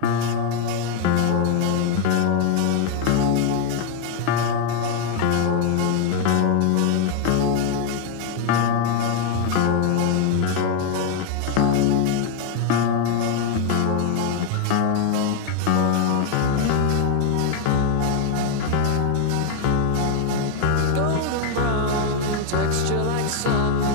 Música